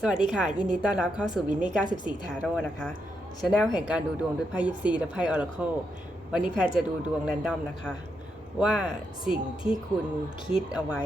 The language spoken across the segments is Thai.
สวัสดีค่ะ ยินดีต้อนรับเข้าสู่วินนี่94 ทาโร่นะคะช anel แห่งการดูดวงด้วยไพ่ยิปซีและไพ่ออร์เคิลวันนี้แพทย์จะดูดวงแรนดอมนะคะ ว่าสิ่งที่คุณคิดเอาไว้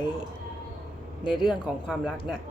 ในเรื่องของความรักน่ะ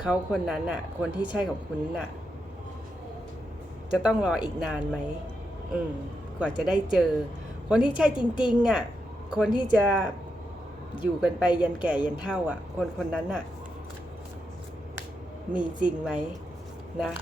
เขาคนนั้นน่ะ คนที่ใช่ของคุณน่ะ จะต้องรออีกนานไหมอืมกว่าจะได้เจอ คนที่ใช่จริงๆอะ คนที่จะอยู่กันไปยันแก่ยันเฒ่าอะ คนคนนั้นน่ะ มีจริงไหมนะ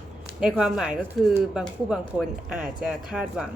ในความหมายก็คือบางคู่บางคนอาจจะคาดหวัง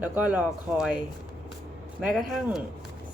แล้วก็รอคอย แม้กระทั่ง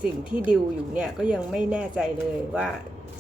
สิ่งที่ดิวอยู่เนี่ยก็ยังไม่แน่ใจเลยว่า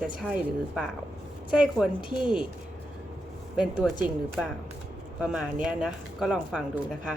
จะใช่หรือเปล่า ใช่คนที่เป็นตัวจริงหรือเปล่า ประมาณนี้นะ ก็ลองฟังดูนะคะ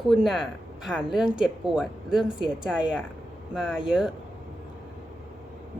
คุณอะผ่านเรื่องเจ็บปวดเรื่องเสียใจอะมาเยอะ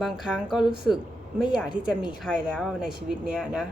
บางครั้งก็รู้สึกไม่อยากที่จะมีใครแล้วในชีวิตเนี้ยนะ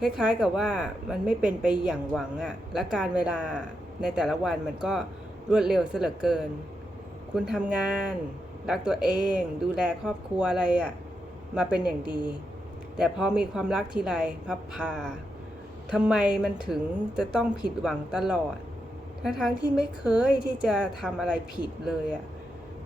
คล้ายๆกับว่ามันไม่เป็นไปอย่างหวังอะและการเวลาในแต่ละวันมันก็รวดเร็วเหลือเกิน คุณทำงาน รักตัวเอง ดูแลครอบครัวอะไรอะมาเป็นอย่างดี แต่พอมีความรักทีไรพับพาทำไมมันถึงจะต้องผิดหวังตลอด ทั้งๆที่ไม่เคยที่จะทำอะไรผิดเลยอะ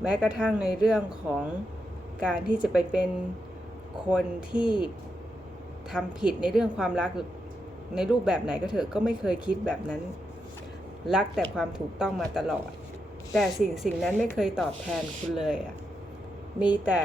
แม้กระทั่งในเรื่องของ การที่จะไปเป็นคนที่ทำผิดในเรื่องความรักในรูปแบบไหนก็เถอะก็ไม่เคยคิดแบบนั้น รักแต่ความถูกต้องมาตลอด แต่สิ่งสิ่งนั้นไม่เคยตอบแทนคุณเลยอะมีแต่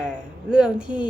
เรื่องที่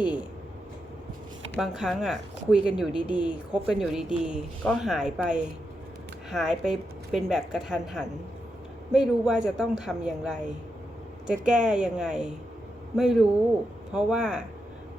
บางครั้งอะคุยกันอยู่ดีๆคบกันอยู่ดีๆ ก็หายไปหายไปเป็นแบบกระทันหัน ไม่รู้ว่าจะต้องทำอย่างไร จะแก้ยังไง ไม่รู้ เพราะว่า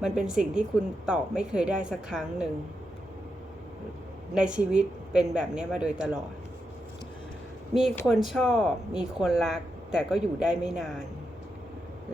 มันเป็นสิ่งที่คุณตอบไม่เคยได้สักครั้งหนึ่ง ในชีวิตเป็นแบบนี้มาโดยตลอด มีคนชอบ มีคนรัก แต่ก็อยู่ได้ไม่นาน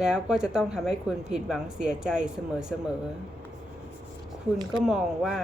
แล้วก็จะต้องทำให้คุณผิดหวังเสียใจเสมอๆ คุณก็มองว่า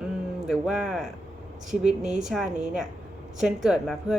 อืม หรือว่าชีวิตนี้ชาตินี้เนี่ย ฉันเกิดมาเพื่อ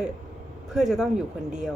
เพื่อจะต้องอยู่คนเดียว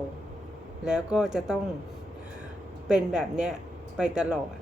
แล้วก็จะต้องเป็นแบบเนี้ยไปตลอด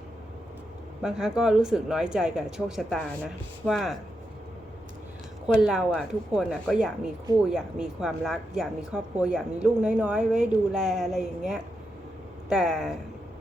บางครั้งก็รู้สึกน้อยใจกับโชคชะตานะว่า คนเราอะทุกคนอะก็อยากมีคู่อยากมีความรัก อยากมีครอบครัวอยากมีลูกน้อยๆ ไว้ดูแลอะไรอย่างเงี้ยแต่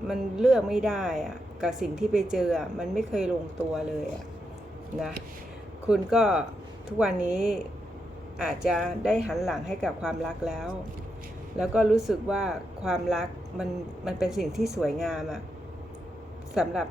มันเลือกไม่ได้อะกับสิ่งที่ไปเจอมันไม่เคยลงตัวเลยอะนะคุณก็ทุกวันนี้อาจจะได้หันหลังให้กับความรักแล้ว แล้วก็รู้สึกว่าความรักมันมันเป็นสิ่งที่สวยงามอะสำหรับ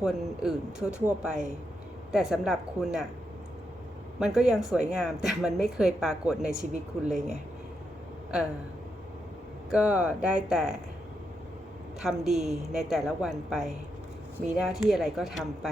คนอื่นทั่ว ๆไป แต่สำหรับคุณอะมันก็ยังสวยงาม แต่มันไม่เคยปรากฏในชีวิตคุณเลยไง เออก็ได้แต่ทำดีในแต่ละวันไป มีหน้าที่อะไรก็ทำไป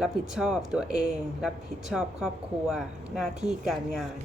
รับผิดชอบตัวเอง รับผิดชอบครอบครัว หน้าที่การงาน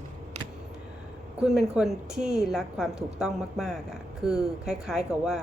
คุณเป็นคนที่รักความถูกต้องมาก ๆอะ คือคล้าย ๆ กับว่า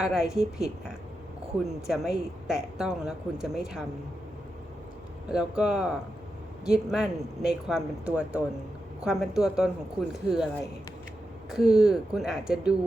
อะไรที่ผิดอะ คุณจะไม่แตะต้องแล้วคุณจะไม่ทำแล้วก็ยึดมั่นในความเป็นตัวตน ความเป็นตัวตนของคุณคืออะไร คือคุณอาจจะดู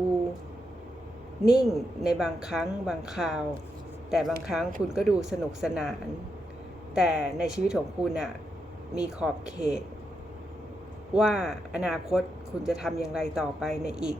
นิ่งในบางครั้งบางคราว แต่บางครั้งคุณก็ดูสนุกสนาน แต่ในชีวิตของคุณอะมีขอบเขต ว่าอนาคตคุณจะทำอย่างไรต่อไปในอีก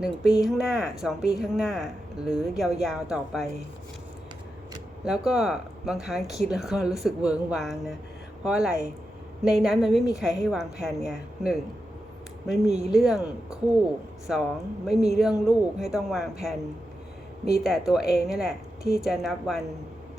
หนึ่งปีข้างหน้าสองปีข้างหน้า หรือยาวๆต่อไป แล้วก็บางครั้งคิดแล้วก็รู้สึกเวิงวางนะ เพราะอะไร ในนั้นมันไม่มีใครให้วางแผนไงหนึ่งไม่มีเรื่องคู่สองไม่มีเรื่องลูกให้ต้องวางแผน มีแต่ตัวเองนี่แหละ ที่จะนับวัน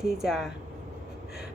ที่จะ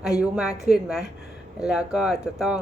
อายุมากขึ้นไหมแล้วก็จะต้อง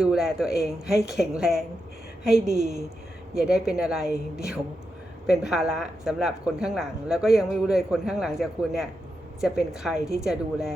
ดูแลตัวเองให้แข็งแรงให้ดี อย่าได้เป็นอะไร เดี๋ยว เป็นภาระสำหรับคนข้างหลัง แล้วก็ยังไม่รู้เลยคนข้างหลังจากคุณเนี่ยจะเป็นใครที่จะดูแล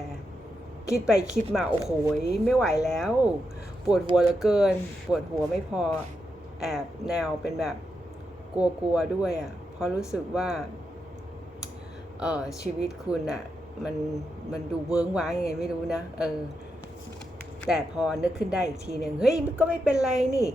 คิดไปคิดมาโอ้โหไม่ไหวแล้ว ปวดหัวเหลือเกิน ปวดหัวไม่พอแอบแนวเป็นแบบกลัวๆด้วยอะ่ะเพราะรู้สึกว่าเออชีวิตคุณอะ่ะมันมันดูเวิ้งว้างยังไงไม่รู้นะเออแต่พอนึกขึ้นได้อีกทีหนึ่งเฮ้ยก็ไม่เป็นไรนี่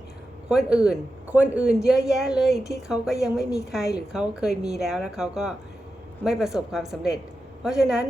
คนอื่น คนอื่นเยอะแยะเลยที่เขาก็ยังไม่มีใครหรือเขาเคยมีแล้วแล้วเขาก็ไม่ประสบความสำเร็จ เพราะฉะนั้น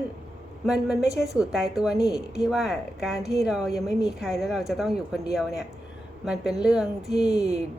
มันมันไม่ใช่สูตรตายตัวนี่ที่ว่าการที่เรายังไม่มีใครแล้วเราจะต้องอยู่คนเดียวเนี่ย มันเป็นเรื่องที่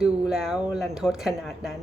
ดูแล้วลันทดขนาดนั้น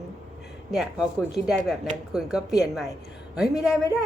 เนี่ยพอคุณคิดได้แบบนั้นคุณก็เปลี่ยนใหม่เฮ้ยไม่ได้ไม่ได้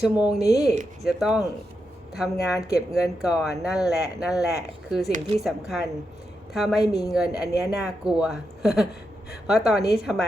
ชั่วโมงนี้จะต้องทำงานเก็บเงินก่อนนั่นแหละนั่นแหละ คือสิ่งที่สำคัญ ถ้าไม่มีเงินอันเนี้ยน่ากลัว เพราะตอนนี้ทำไม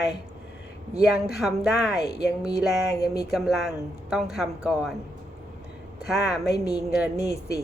ยังทำได้ยังมีแรงยังมีกำลังต้องทำก่อน ถ้าไม่มีเงินนี่สิ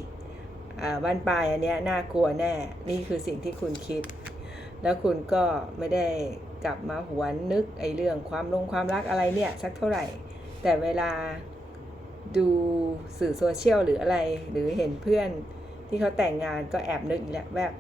อ่าบ้านปลายอันเนี้ยน่ากลัวแน่ นี่คือสิ่งที่คุณคิด แล้วคุณก็ไม่ได้กลับมาหวนนึกไอ้เรื่องความลงความรักอะไรเนี่ยสักเท่าไหร่ แต่เวลาดูสื่อโซเชียลหรืออะไร หรือเห็นเพื่อนที่เขาแต่งงานก็แอบนึกอีกแล้วแบบ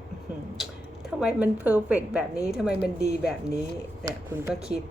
ทำไมมันเพอร์เฟกแบบนี้ทำไมมันดีแบบนี้เนี่ยคุณก็คิด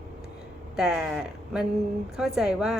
แต่มันเข้าใจว่า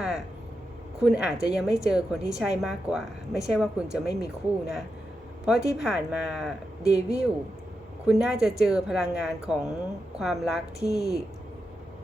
คุณอาจจะยังไม่เจอคนที่ใช่มากกว่า ไม่ใช่ว่าคุณจะไม่มีคู่นะ เพราะที่ผ่านมาเดวิลคุณน่าจะเจอพลังงานของความรักที่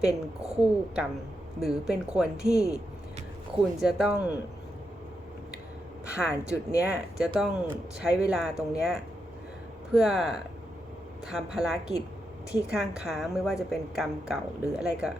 เป็นคู่กรรม หรือเป็นคนที่คุณจะต้องผ่านจุดเนี้ยจะต้องใช้เวลาตรงเนี้ยเพื่อ ทำภารกิจที่ข้างค้างไม่ว่าจะเป็นกรรมเก่าหรืออะไรก็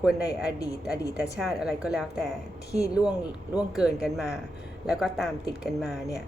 คนในอดีตอดีตชาติอะไรก็แล้วแต่ที่ล่วงล่วงเกินกันมา แล้วก็ตามติดกันมาเนี่ย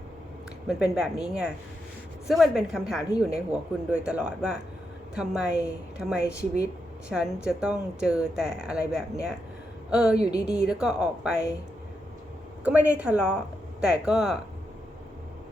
มันเป็นแบบนี้ไงซึ่งมันเป็นคำถามที่อยู่ในหัวคุณโดยตลอดว่าทำไมทำไมชีวิตฉันจะต้องเจอแต่อะไรแบบเนี้ยเอออยู่ดีๆ แล้วก็ออกไป ก็ไม่ได้ทะเลาะแต่ก็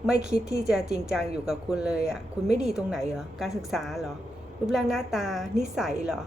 ไม่คิดที่จะจริงจังอยู่กับคุณเลยอะ่ะ คุณไม่ดีตรงไหนเหรอ การศึกษาเหรอ รูปร่างหน้าตา นิสัยเหรอ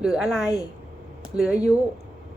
หรืออะไร หรืออายุ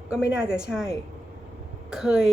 ก็ไม่น่าจะใช่ เคย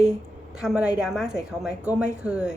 ทำอะไรดราม่าใส่เขาไหม ก็ไม่เคย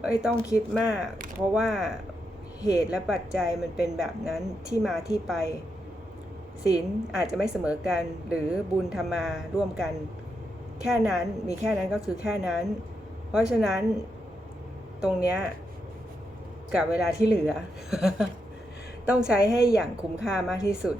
ไม่ต้องคิดมาก เพราะว่าเหตุและปัจจัยมันเป็นแบบนั้นที่มาที่ไปศีลอาจจะไม่เสมอกัน หรือบุญทำมาร่วมกัน แค่นั้นมีแค่นั้นก็คือแค่นั้น เพราะฉะนั้น ตรงเนี้ยกับเวลาที่เหลือ ต้องใช้ให้อย่างคุ้มค่ามากที่สุด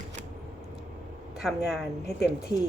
ทำงานให้เต็มที่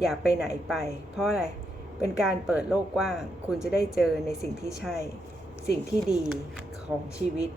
อย่าไปไหนไป เพราะอะไร เป็นการเปิดโลกกว้าง คุณจะได้เจอในสิ่งที่ใช่ สิ่งที่ดีของชีวิต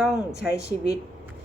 ต้องใช้ชีวิต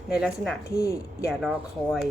ในลักษณะที่อย่ารอคอย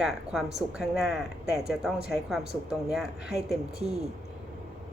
กับความสุขข้างหน้า แต่จะต้องใช้ความสุขตรงเนี้ยให้เต็มที่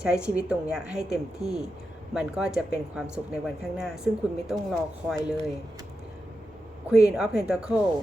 ใช้ชีวิตตรงเนี้ยให้เต็มที่ มันก็จะเป็นความสุขในวันข้างหน้า ซึ่งคุณไม่ต้องรอคอยเลย Queen of Pentacle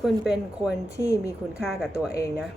คุณเป็นคนที่มีคุณค่ากับตัวเองนะ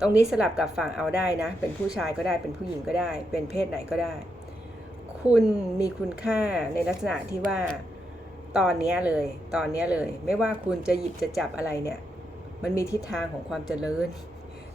ตรงนี้สลับกับฝั่งเอาได้นะ เป็นผู้ชายก็ได้ เป็นผู้หญิงก็ได้ เป็นเพศไหนก็ได้ คุณมีคุณค่าในลักษณะที่ว่า ตอนเนี้ยเลย ตอนเนี้ยเลย ไม่ว่าคุณจะหยิบจะจับอะไรเนี่ย มันมีทิศทางของความเจริญ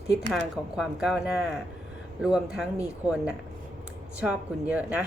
ทิศทางของความก้าวหน้า รวมทั้งมีคนน่ะ ชอบคุณเยอะนะ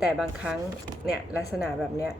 แต่บางครั้งเนี่ยลักษณะแบบเนี้ย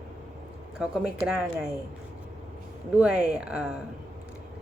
เขาก็ไม่กล้าไง ด้วย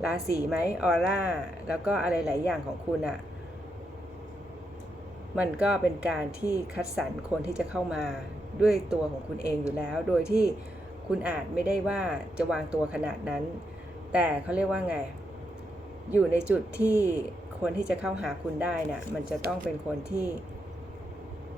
ราศีไหมออร่า แล้วก็อะไรหลายอย่างของคุณอะ่ะมันก็เป็นการที่คัดสรรคนที่จะเข้ามาด้วยตัวของคุณเองอยู่แล้ว โดยที่คุณอาจไม่ได้ว่าจะวางตัวขนาดนั้น แต่เขาเรียกว่าไง อยู่ในจุดที่คนที่จะเข้าหาคุณได้เนะ่ยมันจะต้องเป็นคนที่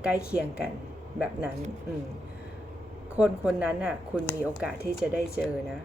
ใกล้เคียงกันแบบนั้นอืมคนคนนั้นอะ คุณมีโอกาสที่จะได้เจอนะ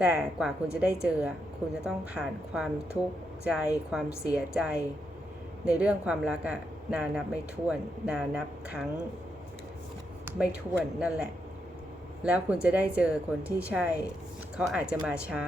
แต่กว่าคุณจะได้เจอ คุณจะต้องผ่านความทุกข์ใจ ความเสียใจ ในเรื่องความรักอะ นานับไม่ถ้วน นานับครั้งไม่ถ้วนนั่นแหละ แล้วคุณจะได้เจอคนที่ใช่ เขาอาจจะมาช้า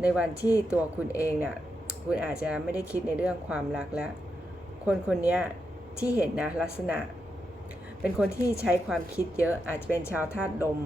ในวันที่ตัวคุณเองเนี่ย คุณอาจจะไม่ได้คิดในเรื่องความรักแล้ว คนคนนี้ ที่เห็นนะลักษณะ เป็นคนที่ใช้ความคิดเยอะอาจจะเป็นชาวธาตุลม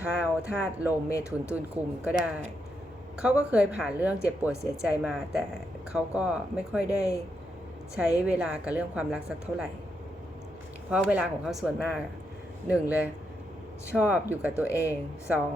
ชาวธาตุลมเมถุนตุลกุมก็ได้เขาก็เคยผ่านเรื่องเจ็บปวดเสียใจมา แต่เขาก็ไม่ค่อยได้ใช้เวลากับเรื่องความรักสักเท่าไหร่ เพราะเวลาของเขาส่วนมากหนึ่งเลยชอบอยู่กับตัวเองสอง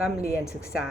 ร่ำเรียนศึกษา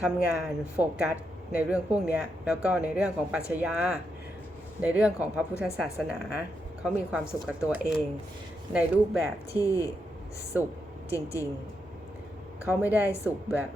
ทำงานโฟกัสในเรื่องพวกนี้แล้วก็ในเรื่องของปัชญา ในเรื่องของพระพุทธศาสนา เขามีความสุขกับตัวเอง ในรูปแบบที่สุขจริงๆ เขาไม่ได้สุขแบบ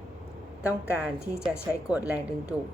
ต้องการที่จะใช้กฎแรงดึงดูด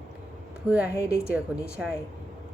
เพื่อให้ได้เจอคนที่ใช่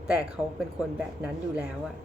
แต่เขาเป็นคนแบบนั้นอยู่แล้วอะ่ะ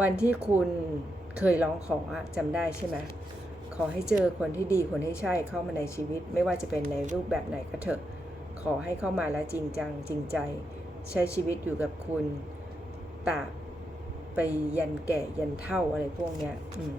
วันที่คุณเคยร้องขออะจำได้ใช่ไหมขอให้เจอคนที่ดีคนที่ใช่เข้ามาในชีวิต ไม่ว่าจะเป็นในรูปแบบไหนก็เถอะ ขอให้เข้ามาแล้วจริงจังจริงใจ ใช้ชีวิตอยู่กับคุณตราไปยันแก่ยันเท่าอะไรพวกเนี้ยอืม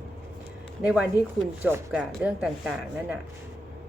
ในวันที่คุณจบกับเรื่องต่างๆนั่นน่ะ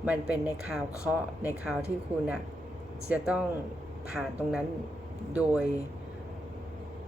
มันเป็นในข่าวเคาะในข่าวที่คุณน่ะจะต้องผ่านตรงนั้นโดย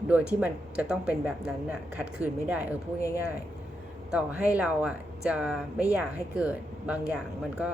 โดยที่มันจะต้องเป็นแบบนั้นน่ะ ขัดขืนไม่ได้เออพูดง่าย ๆ ต่อให้เราอะจะไม่อยากให้เกิดบางอย่างมันก็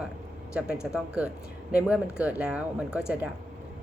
จะเป็นจะต้องเกิด ในเมื่อมันเกิดแล้วมันก็จะดับ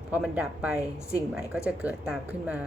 พอมันดับไปสิ่งใหม่ก็จะเกิดตามขึ้นมา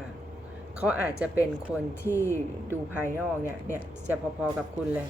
เขาอาจจะเป็นคนที่ดูภายนอกเนี่ยเนี่ยจะพอๆกับคุณเลย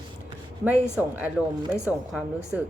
ไม่ส่งอารมณ์ ไม่ส่งความรู้สึก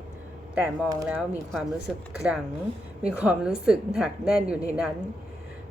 แต่มองแล้วมีความรู้สึกขลัง มีความรู้สึกหนักแน่นอยู่ในนั้น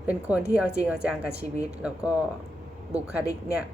เป็นคนที่เอาจริงเอาจังกับชีวิต แล้วก็บุคลิกเนี่ย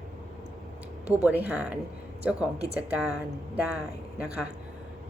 ผู้บริหารเจ้าของกิจการได้นะคะ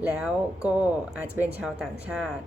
แล้วก็อาจจะเป็นชาวต่างชาติ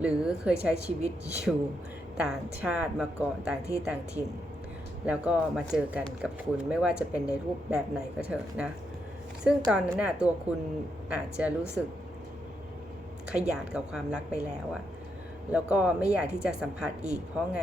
หรือเคยใช้ชีวิตอยู่ต่างชาติมาก่อนต่างที่ต่างถิ่น แล้วก็มาเจอกันกับคุณไม่ว่าจะเป็นในรูปแบบไหนก็เถอะนะ ซึ่งตอนนั้นน่ะตัวคุณอาจจะรู้สึกขยาดกับความรักไปแล้วอะแล้วก็ไม่อยากที่จะสัมผัสอีก เพราะไง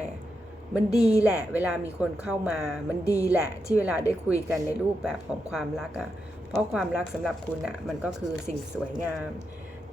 มันดีแหละ เวลามีคนเข้ามา มันดีแหละ ที่เวลาได้คุยกันในรูปแบบของความรักอะเพราะความรักสำหรับคุณอะมันก็คือสิ่งสวยงาม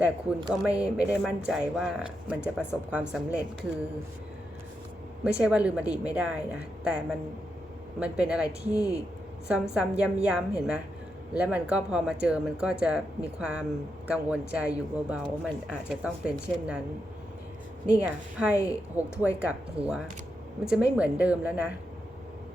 แต่คุณก็ไม่ไม่ได้มั่นใจว่ามันจะประสบความสำเร็จคือ ไม่ใช่ว่าลืมอดีตไม่ได้นะ แต่มันมันเป็นอะไรที่ซ้ำๆย้ำๆเห็นไหมแล้วมันก็พอมาเจอมันก็จะมีความกังวลใจอยู่เบาๆว่ามันอาจจะต้องเป็นเช่นนั้น นี่ไงไพ่หกถ้วยกับหัว มันจะไม่เหมือนเดิมแล้วนะ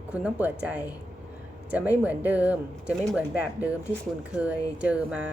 คุณต้องเปิดใจ จะไม่เหมือนเดิม จะไม่เหมือนแบบเดิมที่คุณเคยเจอมา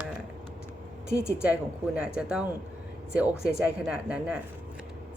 ที่จิตใจของคุณอะจะต้องเสียอกเสียใจขนาดนั้นอะ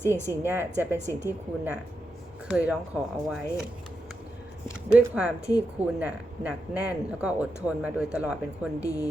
สิ่งสิ่งเนี้ยจะเป็นสิ่งที่คุณอะเคยร้องขอเอาไว้ ด้วยความที่คุณน่ะหนักแน่นแล้วก็อดทนมาโดยตลอดเป็นคนดี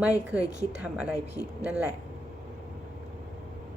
ไม่เคยคิดทำอะไรผิดนั่นแหละ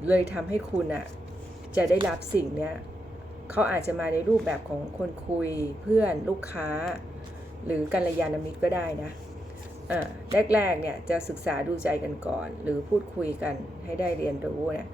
เลยทำให้คุณน่ะจะได้รับสิ่งเนี้ยเขาอาจจะมาในรูปแบบของคนคุยเพื่อนลูกค้า หรือกัลยาณมิตรก็ได้นะ แรกๆเนี่ยจะศึกษาดูใจกันก่อน หรือพูดคุยกันให้ได้เรียนรู้เนี่ย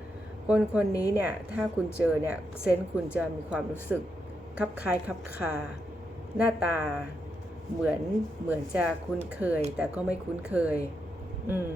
คนคนนี้เนี่ยถ้าคุณเจอเนี่ยเซนส์คุณจะมีความรู้สึกคับคล้ายคับคา หน้าตาเหมือนเหมือนจะคุ้นเคย แต่ก็ไม่คุ้นเคย อืม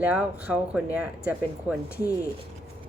แล้วเขาคนนี้จะเป็นคนที่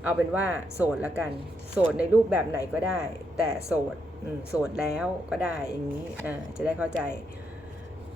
เอาเป็นว่าโสดละกัน โสดในรูปแบบไหนก็ได้ แต่โสดอืมโสดแล้วก็ได้อย่างนี้อ่าจะได้เข้าใจ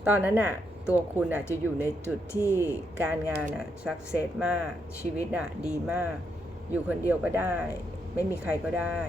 ตอนนั้นน่ะตัวคุณอะจะอยู่ในจุดที่การงานอะสักเซสมากชีวิตอะดีมาก อยู่คนเดียวก็ได้ ไม่มีใครก็ได้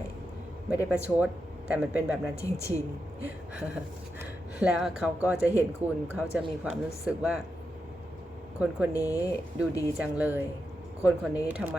ไม่ได้ประชด แต่มันเป็นแบบนั้นจริงๆ แล้วเขาก็จะเห็นคุณเขาจะมีความรู้สึกว่า คนคนนี้ดูดีจังเลย คนคนนี้ทำไม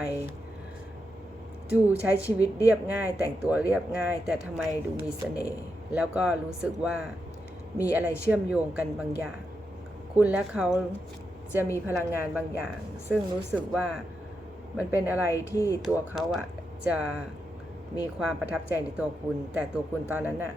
ดูใช้ชีวิตเรียบง่าย แต่งตัวเรียบง่าย แต่ทำไมดูมีเสน่ห์แล้วก็รู้สึกว่ามีอะไรเชื่อมโยงกันบางอย่าง คุณและเขาจะมีพลังงานบางอย่าง ซึ่งรู้สึกว่ามันเป็นอะไรที่ตัวเขาอะจะมีความประทับใจในตัวคุณ แต่ตัวคุณตอนนั้นอะ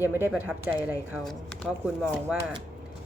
ยังไม่ได้ประทับใจอะไรเขา เพราะคุณมองว่า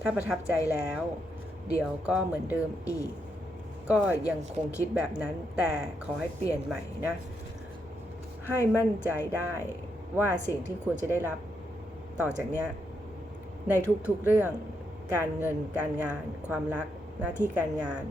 ถ้าประทับใจแล้ว เดี๋ยวก็เหมือนเดิมอีก ก็ยังคงคิดแบบนั้น แต่ขอให้เปลี่ยนใหม่นะ ให้มั่นใจได้ว่าสิ่งที่คุณจะได้รับต่อจากเนี้ยในทุกๆเรื่อง การเงินการงาน ความรักหน้าที่การงาน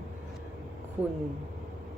คุณ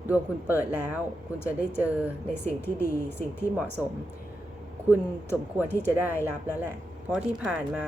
ดวงคุณเปิดแล้ว คุณจะได้เจอในสิ่งที่ดี สิ่งที่เหมาะสม คุณสมควรที่จะได้รับแล้วแหละ เพราะที่ผ่านมา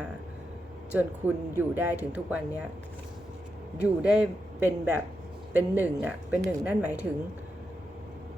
จนคุณอยู่ได้ถึงทุกวันนี้อยู่ได้เป็นแบบเป็นหนึ่งอะเป็นหนึ่งนั่นหมายถึง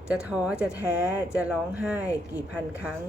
จะท้อจะแท้จะร้องไห้กี่พันครั้ง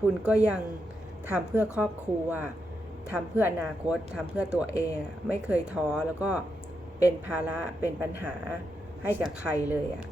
คุณก็ยังทำเพื่อครอบครัว ทำเพื่ออนาคตทำเพื่อตัวเอง ไม่เคยท้อแล้วก็เป็นภาระเป็นปัญหาให้กับใครเลยอะ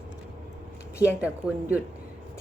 เพียงแต่คุณหยุด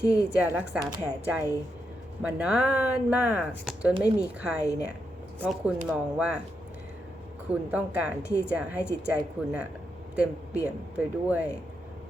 ที่จะรักษาแผลใจมานานมาก จนไม่มีใครเนี่ย เพราะคุณมองว่า คุณต้องการที่จะให้จิตใจคุณอะเต็มเปี่ยมไปด้วย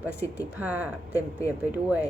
ประสิทธิภาพ เต็มเปี่ยมไปด้วย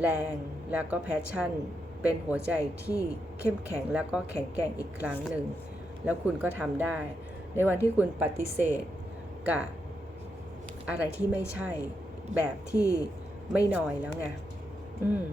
แรงแล้วก็แพชชั่น เป็นหัวใจที่เข้มแข็งแล้วก็แข็งแกร่งอีกครั้งหนึ่ง แล้วคุณก็ทำได้ ในวันที่คุณปฏิเสธกับอะไรที่ไม่ใช่แบบที่ไม่น้อยแล้วไง อืม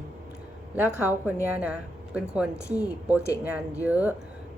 แล้วเขาคนนี้นะ เป็นคนที่โปรเจกต์งานเยอะ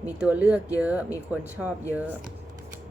มีตัวเลือกเยอะ มีคนชอบเยอะ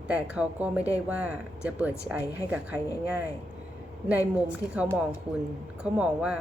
แต่เขาก็ไม่ได้ว่าจะเปิดใจให้กับใครง่าย ๆ ในมุมที่เขามองคุณ เขามองว่า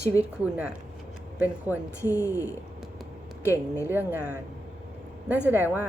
ชีวิตคุณอะ เป็นคนที่เก่งในเรื่องงาน นั่นแสดงว่า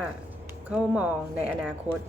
เขามองในอนาคต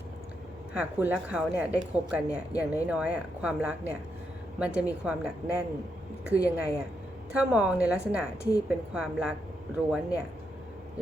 หากคุณและเขาเนี่ยได้คบกันเนี่ยอย่างน้อยๆอะความรักเนี่ยมันจะมีความหนักแน่นคือยังไงอะถ้ามองในลักษณะที่เป็นความรักร้วนเนี่ย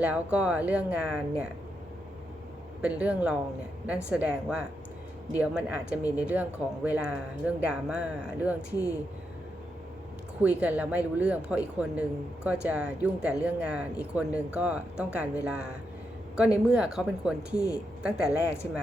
แล้วก็เรื่องงานเนี่ยเป็นเรื่องรองเนี่ยนั่นแสดงว่า เดี๋ยวมันอาจจะมีในเรื่องของเวลาเรื่องดราม่าเรื่องที่ คุยกันแล้วไม่รู้เรื่อง เพราะอีกคนหนึ่งก็จะยุ่งแต่เรื่องงาน อีกคนหนึ่งก็ต้องการเวลา ก็ในเมื่อเขาเป็นคนที่ตั้งแต่แรกใช่ไหม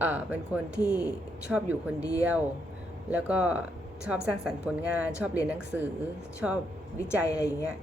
เออเป็นคนที่ชอบอยู่คนเดียว แล้วก็ชอบสร้างสรรค์ผลงาน ชอบเรียนหนังสือ ชอบวิจัยอะไรอย่างเงี้ย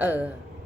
เออ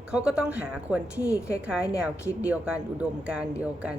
เขาก็ต้องหาคนที่คล้ายๆ แนวคิดเดียวกัน อุดมการเดียวกัน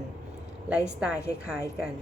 ไลฟ์สไตล์คล้าย ๆ กัน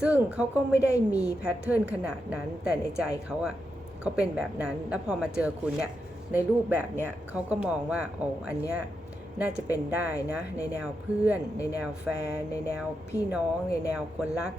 ซึ่งเขาก็ไม่ได้มีแพทเทิร์นขนาดนั้น แต่ในใจเขาอะ เขาเป็นแบบนั้น แล้วพอมาเจอคุณเนี่ยในรูปแบบเนี้ยเขาก็มองว่าโอ้อันเนี้ยน่าจะเป็นได้นะในแนวเพื่อน ในแนวแฟน ในแนวพี่น้อง ในแนวคนรัก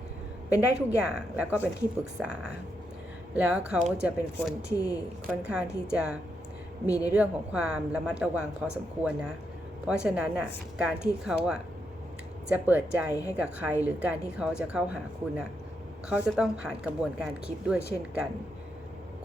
เป็นได้ทุกอย่างแล้วก็เป็นที่ปรึกษา แล้วเขาจะเป็นคนที่ค่อนข้างที่จะมีในเรื่องของความระมัดระวังพอสมควรนะ เพราะฉะนั้นอะการที่เขาอะจะเปิดใจให้กับใครหรือการที่เขาจะเข้าหาคุณอะเขาจะต้องผ่านกระบวนการคิดด้วยเช่นกัน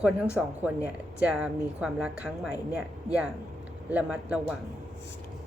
คนทั้งสองคนเนี่ยจะมีความรักครั้งใหม่เนี่ยอย่างระมัดระวัง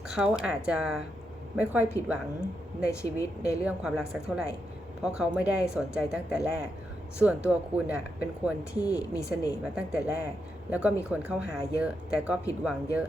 เขาอาจจะไม่ค่อยผิดหวังในชีวิตในเรื่องความรักสักเท่าไหร่ เพราะเขาไม่ได้สนใจตั้งแต่แรก ส่วนตัวคุณอะเป็นคนที่มีเสน่ห์มาตั้งแต่แรก แล้วก็มีคนเข้าหาเยอะ แต่ก็ผิดหวังเยอะ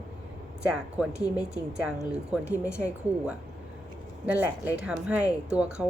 จากคนที่ไม่จริงจัง หรือคนที่ไม่ใช่คู่อะนั่นแหละเลยทำให้ตัวเขา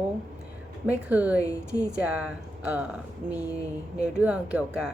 ไม่เคยที่จะมีในเรื่องเกี่ยวกับ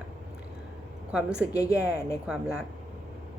ความรู้สึกแย่ๆในความรัก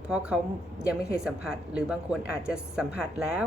เพราะเขายังไม่เคยสัมผัส หรือบางคนอาจจะสัมผัสแล้ว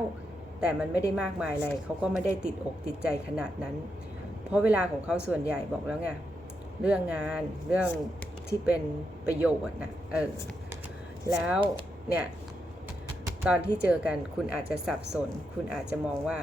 แต่มันไม่ได้มากมายอะไรเขาก็ไม่ได้ติดอกติดใจขนาดนั้น เพราะเวลาของเขาส่วนใหญ่บอกแล้วไงเรื่องงานเรื่องที่เป็นประโยชน์นะเออแล้วเนี่ยตอนที่เจอกันคุณอาจจะสับสน คุณอาจจะมองว่า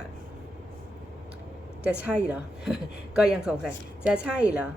จะใช่เหรอ ก็ยังสงสัย จะใช่เหรอ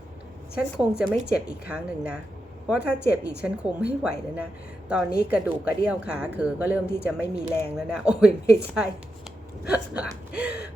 ฉันคงจะไม่เจ็บอีกครั้งหนึ่งนะ เพราะถ้าเจ็บอีกฉันคงไม่ไหวแล้วนะ ตอนนี้กระดูกกระเดี่ยวขาเขอก็เริ่มที่จะไม่มีแรงแล้วนะ โอ้ยไม่ใช่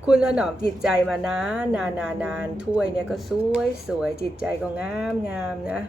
คุณถนอมจิตใจมานานนานนานนานถ้วยเนี่ยก็สวยสวยจิตใจก็งามงามนะ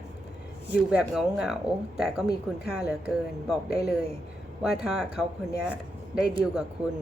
อยู่แบบเหงาเหงาแต่ก็มีคุณค่าเหลือเกินบอกได้เลย ว่าถ้าเขาคนนี้ได้ดีลกับคุณ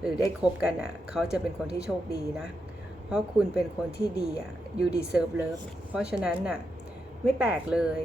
หรือได้คบกันอะ เขาจะเป็นคนที่โชคดีนะ เพราะคุณเป็นคนที่ดีอะ you deserve love เพราะฉะนั้นน่ะ ไม่แปลกเลย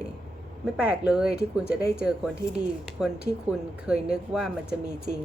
ไม่แปลกเลยที่คุณจะได้เจอคนที่ดี คนที่คุณเคยนึกว่ามันจะมีจริง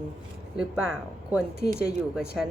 หรือเปล่า คนที่จะอยู่กับฉัน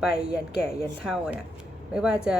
ไปยันแก่ยันเท่าเนี่ยไม่ว่าจะ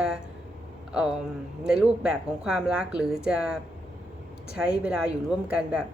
เอิ่มในรูปแบบของความรักหรือจะใช้เวลาอยู่ร่วมกันแบบ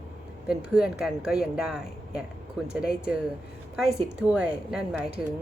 เป็นเพื่อนกันก็ยังได้เนี่ยคุณจะได้เจอไพ่สิบถ้วย นั่นหมายถึง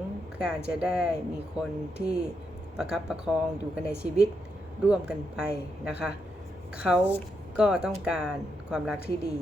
การจะได้มีคนที่ประคับประคองอยู่กันในชีวิตร่วมกันไปนะคะเขา ก็ต้องการความรักที่ดี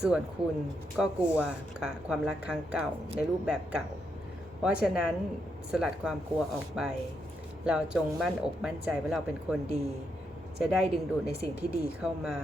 ส่วนคุณก็กลัวกับความรักครั้งเก่าในรูปแบบเก่า เพราะฉะนั้นสลัดความกลัวออกไป เราจงมั่นอกมั่นใจว่าเราเป็นคนดี จะได้ดึงดูดในสิ่งที่ดีเข้ามา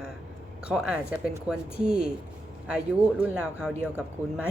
เขาอาจจะเป็นคนที่อายุรุ่นราวคราวเดียวกับคุณไหม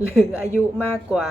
หรืออายุมากกว่า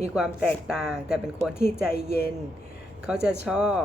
มีความแตกต่าง แต่เป็นคนที่ใจเย็น เขาจะชอบ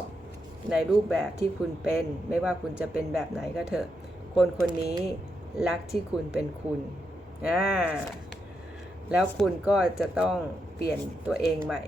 ในรูปแบบที่คุณเป็น ไม่ว่าคุณจะเป็นแบบไหนก็เถอะ คนคนนี้รักที่คุณเป็นคุณอ่าแล้วคุณก็จะต้องเปลี่ยนตัวเองใหม่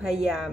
พยายาม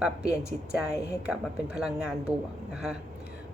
ปรับเปลี่ยนจิตใจให้กลับมาเป็นพลังงานบวกนะคะ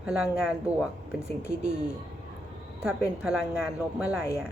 พลังงานบวกเป็นสิ่งที่ดี ถ้าเป็นพลังงานลบเมื่อไหร่อะ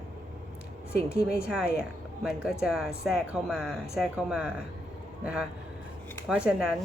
สิ่งที่ไม่ใช่อะ มันก็จะแทรกเข้ามา แทรกเข้ามานะคะ เพราะฉะนั้น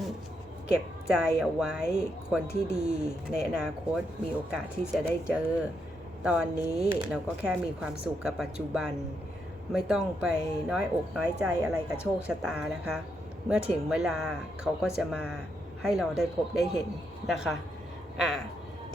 เก็บใจเอาไว้คนที่ดีในอนาคตมีโอกาสที่จะได้เจอ ตอนนี้เราก็แค่มีความสุขกับปัจจุบัน ไม่ต้องไปน้อยอกน้อยใจอะไรกับโชคชะตานะคะ เมื่อถึงเวลาเขาก็จะมาให้เราได้พบได้เห็นนะคะอ่า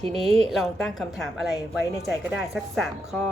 ทีนี้ลองตั้งคำถามอะไรไว้ในใจก็ได้สัก 3 ข้อ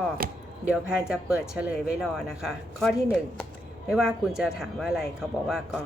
เดี๋ยวแพนจะเปิดเฉลยไว้รอนะคะ ข้อที่ 1 ไม่ว่าคุณจะถามว่าอะไรเขาบอกว่าก็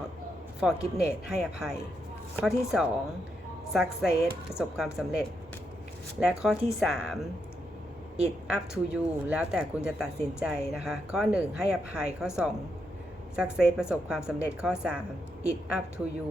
forgiveness ให้อภัย ข้อที่ 2 success ประสบความสำเร็จ และข้อที่ 3 it up to you แล้วแต่คุณจะตัดสินใจนะคะ ข้อ 1 ให้อภัยข้อ 2 success ประสบความสำเร็จข้อ 3 it up to you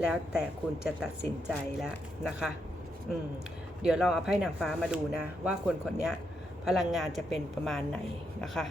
แล้วแต่คุณจะตัดสินใจแล้วนะคะ อืม เดี๋ยวลองเอาไพ่นางฟ้ามาดูนะ ว่าคนคนนี้พลังงานจะเป็นประมาณไหนนะคะ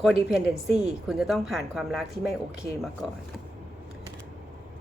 codependency คุณจะต้องผ่านความรักที่ไม่โอเคมาก่อน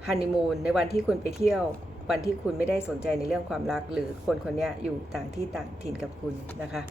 ฮันนีมูนในวันที่คุณไปเที่ยว วันที่คุณไม่ได้สนใจในเรื่องความรัก หรือคนคนนี้อยู่ต่างที่ต่างถิ่นกับคุณนะคะ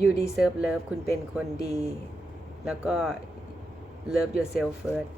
you deserve love คุณเป็นคนดี แล้วก็ love yourself first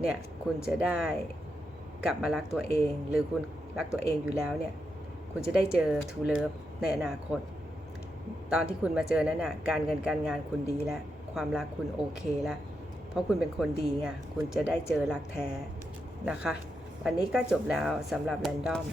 เนี่ย คุณจะได้กลับมารักตัวเอง หรือคุณรักตัวเองอยู่แล้วเนี่ย คุณจะได้เจอ true love ในอนาคต ตอนที่คุณมาเจอนั้นน่ะ การเงินการงานคุณดีแล้ว ความรักคุณโอเคแล้วเพราะคุณเป็นคนดีไงคุณจะได้เจอรักแท้นะคะ วันนี้ก็จบแล้วสำหรับแรนดอม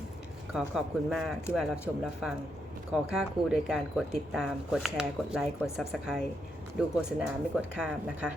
ขอขอบคุณมากที่มารับชมรับฟัง ขอค่าครูโดยการกดติดตาม กดแชร์ กดไลค์ กด Subscribe ดูโฆษณาไม่กดข้ามนะคะ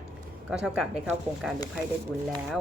ก็เท่ากับได้เข้าโครงการดูไพ่ได้บุญแล้ว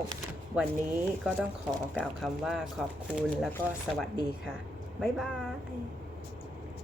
วันนี้ก็ต้องขอกล่าวคำว่าขอบคุณแล้วก็สวัสดีค่ะ บ๊ายบาย